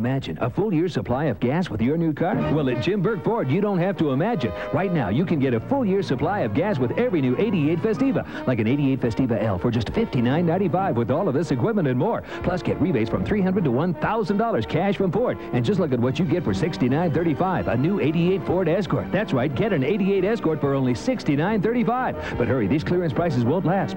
Imagine a full year supply of gas with your new car. Well, at Jim Burke Ford, you don't have to imagine. Right now, you can get a full year supply of gas with every new 88 Festiva, like an 88 Festiva L for just $59.95 with all of this equipment and more. Plus, get rebates from $300 to $1,000 cash from Ford. And just look at what you get for $69.35, a new 88 Ford Escort. That's right, get an 88 Escort for only $69.35. But hurry, these clearance prices won't last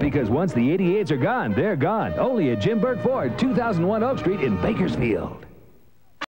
because once the 88s are gone, they're gone. Only at Jim Burke Ford, 2001 Oak Street in Bakersfield.